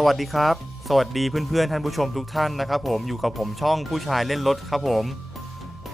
สวัสดีครับ สวัสดีเพื่อนๆท่านผู้ชมทุกท่านนะครับผมอยู่กับผมช่องผู้ชายเล่นรถครับผม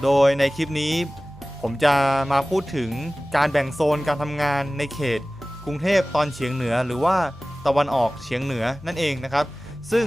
โดยในคลิปนี้ผมจะมาพูดถึงการแบ่งโซนการทำงานในเขต กรุงเทพตอนเฉียงเหนือหรือว่าตะวันออกเฉียงเหนือนั่นเองนะครับ ซึ่ง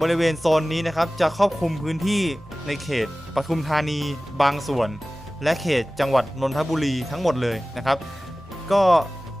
บริเวณโซนนี้นะครับจะครอบคลุมพื้นที่ในเขตปทุมธานีบางส่วน และเขตจังหวัดนนทบุรีทั้งหมดเลยนะครับ ก็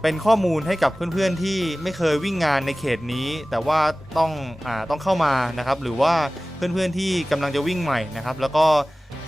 เป็นข้อมูลให้กับเพื่อนๆที่ไม่เคยวิ่งงานในเขตนี้ แต่ว่าต้องอ่าต้องเข้ามานะครับ หรือว่าเพื่อนๆที่กำลังจะวิ่งใหม่นะครับ แล้วก็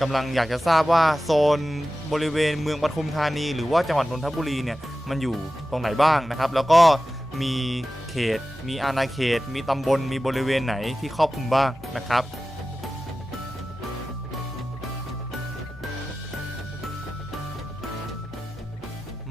กำลังอยากจะทราบว่าโซนบริเวณเมืองปทุมธานี หรือว่าจังหวัดนนทบุรีเนี่ยมันอยู่ตรงไหนบ้างนะครับ แล้วก็มีเขต มีอาณาเขต มีตำบลมีบริเวณไหนที่ครอบคลุมบ้างนะครับ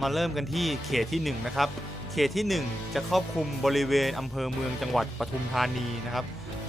มาเริ่มกันที่เขตที่ 1 นะครับ เขตที่ 1 จะครอบคลุมบริเวณอำเภอเมืองจังหวัดปทุมธานีนะครับ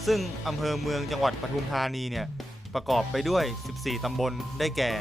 ซึ่งอำเภอเมืองจังหวัดปทุมธานีเนี่ยประกอบไปด้วย 14 ตำบลได้แก่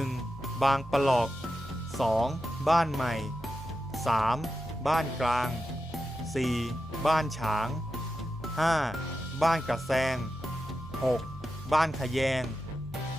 1. บางปะหลอก 2. บ้านใหม่ 3. บ้านกลาง 4. บ้านฉาง 5. บ้านกระแซง 6. บ้านขะแยง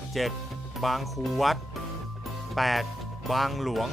7. บางคูวัด 8. บางหลวง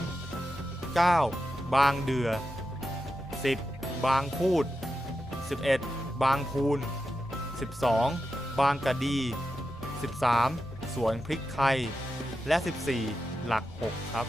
9. บางเดือ 10. บางพูด 11. บางพูน 12. บางกะดี 13. สวนพริกไทย และ 14. หลัก 6 ครับ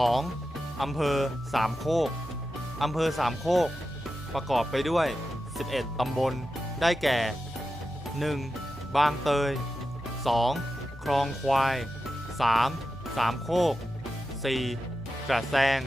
2. อำเภอสามโคกอำเภอสามโคก ประกอบไปด้วย 11 ตำบล ได้แก่ 1. บางเตย 2. คลองควาย 3. สามโคก 4. กระแซง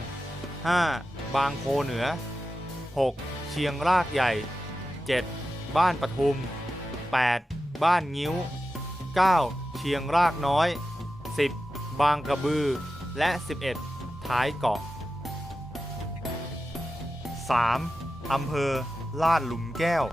5. บางโพเหนือ 6. เชียงรากใหญ่ 7. บ้านปทุม 8. บ้านงิ้ว 9. เชียงรากน้อย 10. บางกระบือ และ 11. ท้ายเกาะ 3. อำเภอลาดหลุมแก้ว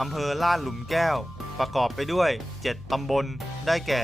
อำเภอลาดหลุมแก้ว ประกอบไปด้วย 7 ตำบล ได้แก่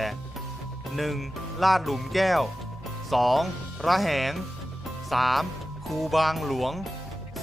1. ลาดหลุมแก้ว 2. ระแหง 3. คูบางหลวง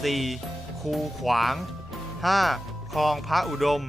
4. คูขวาง 5. คลองพระอุดม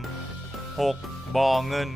6. บ่อเงิน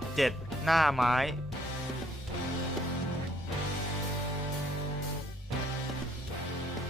7. หน้าไม้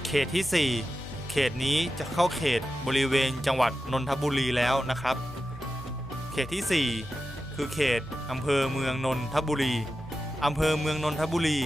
เขตที่ 4 เขตนี้จะเข้าเขตบริเวณจังหวัดนนทบุรีแล้วนะครับ เขตที่ 4 คือเขตอำเภอเมืองนนทบุรีอำเภอเมืองนนทบุรี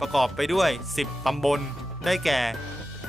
ประกอบไปด้วย 10 ตำบล ได้แก่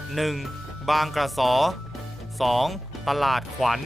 1. บางกระสอ 2. ตลาดขวัญ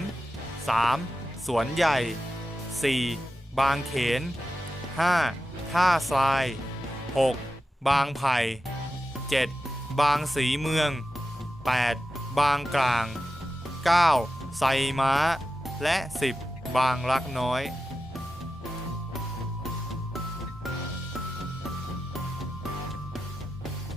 3. สวนใหญ่ 4. บางเขน 5. ท่าทราย 6. บางไผ่ 7. บางสีเมือง 8. บางกลาง 9. ไซม้า และ 10 บางรักน้อย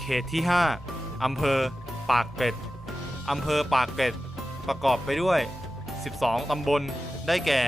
เขตที่ 5 อำเภอ ปากเกร็ด อำเภอปากเกร็ด ประกอบไปด้วย 12 ตำบล ได้แก่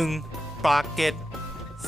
1. ปากเกร็ด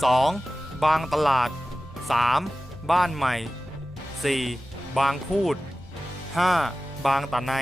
2. บางตลาด 3. บ้านใหม่ 4. บางพูด 5. บางตะไน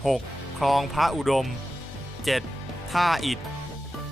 6. คลองพระอุดม 7. ท่าอิฐ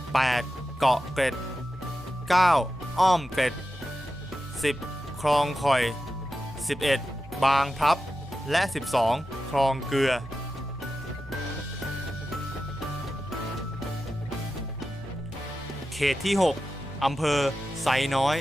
8. เกาะเกร็ด 9. อ้อมเกร็ด 10. คลองคอย 11. บางพลับ และ 12 คลองเกลือ เขตที่ 6อำเภอไซน้อย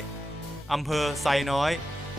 อำเภอไซน้อย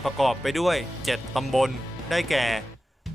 ประกอบไปด้วย 7 ตำบล ได้แก่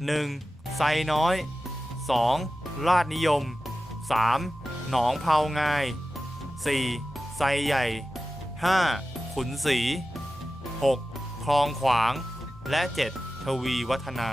1. ไซน้อย 2. ลาดนิยม 3. หนองเผางาย 4. ไซใหญ่ 5. ขุนศรี 6. คลองขวาง และ 7. ทวีวัฒนา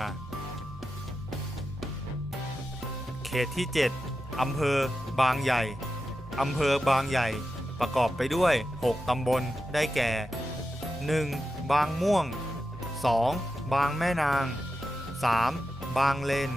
เขตที่ 7 อำเภอบางใหญ่ อำเภอบางใหญ่ ประกอบไปด้วย 6 ตำบล ได้แก่ 1. บางม่วง 2. บางแม่นาง 3. บางเลน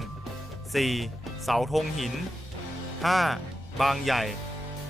4. เสาธงหิน 5. บางใหญ่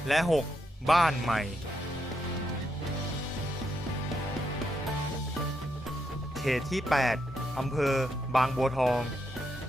และ 6. บ้านใหม่ เขตที่ 8 อำเภอบางบัวทอง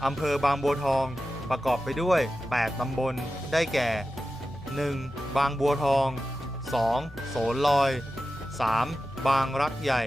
อำเภอบางบัวทองประกอบไปด้วย 8 ตำบล ได้แก่ 1. บางบัวทอง 2. โสนลอย 3. บางรักใหญ่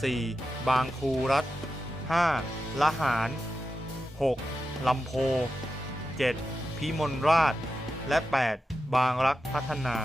4. บางครูรัฐ 5. ละหาร 6. ลำโพ 7. พิมลราช และ 8. บางรักพัฒนา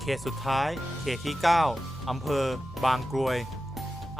เขตสุดท้าย เขตที่ 9 อำเภอ บางกรวย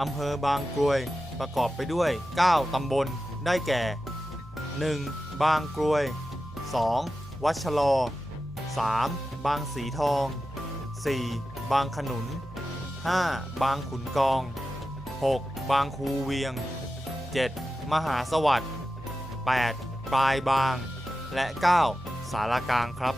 อำเภอบางกรวย ประกอบไปด้วย 9 ตำบล ได้แก่ 1. บางกรวย 2. วัชรอ 3. บางสีทอง 4. บางขนุน 5. บางขุนกอง 6. บางคูเวียง 7. มหาสวัสดิ์ 8. ปลายบาง และ 9. สารกลางครับ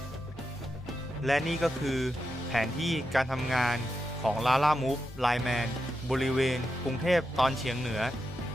และนี่ก็คือแผนที่การทำงานของลาล่ามูฟไลแมนบริเวณกรุงเทพตอนเฉียงเหนือ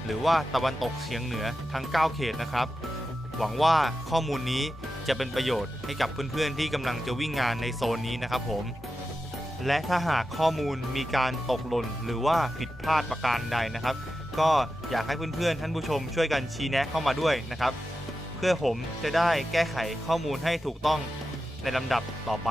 หรือว่าตะวันตกเฉียงเหนือทั้ง 9 เขตนะครับ หวังว่าข้อมูลนี้จะเป็นประโยชน์ให้กับเพื่อนๆที่กำลังจะวิ่งงานในโซนนี้นะครับผม และถ้าหากข้อมูลมีการตกหล่นหรือว่าผิดพลาดประการใดนะครับ ก็อยากให้เพื่อนๆท่านผู้ชมช่วยกันชี้แนะเข้ามาด้วยนะครับ เพื่อผมจะได้แก้ไขข้อมูลให้ถูกต้องในลำดับต่อไป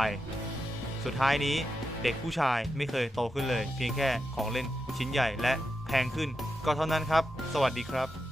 สุดท้ายนี้เด็กผู้ชายไม่เคยโตขึ้นเลย เพียงแค่ของเล่นชิ้นใหญ่และแพงขึ้น ก็เท่านั้นครับ สวัสดีครับ